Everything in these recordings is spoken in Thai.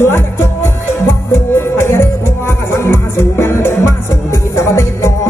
สือจากโจ๊กวังดูไปเรื่อยพอก็สันมาสู่กันมาสู่ตีแต่ว่าตีดนอน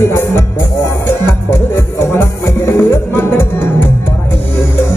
นั่นเด้มันบ่บ่กันบ่เดือเอามารักไม่เลือมันเด้อบ่ได้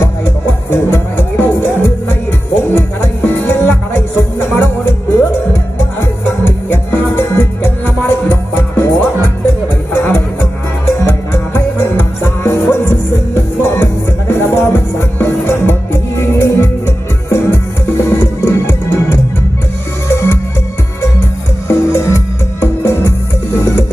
บ่ได้บ่ว่าดูบ่ได้บ่เดือในผมก็ได้เงินละก็ไรสมละมาโดน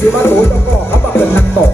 สิว่าโตจ้าก็เขาบอกเป็นนักต่อ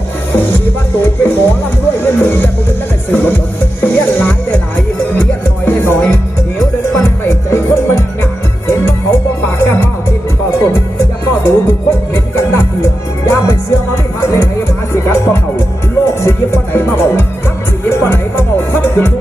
สิว่าโตเป็นหมอลำด้วยเงินหมื่นแต่บุญนั่นแหละสื่อลดลดเลี้ยนหลายได้หลายเลี้ยนน้อยได้น้อยเหนียวเดินปันไปใจคนมันยังหนักเห็นว่าเขาบ่ปากแก้เมากินต่อต้นอย่าก็ดูทุกคนเห็นกันดักเดียวอย่าไปเสื้อมาไม่พักเลยไหนมาสิกันก็เขาโลกสิยิบปะไหนมาเบาทับสิยิบปะไหนมาเบาทับขึ้นทุ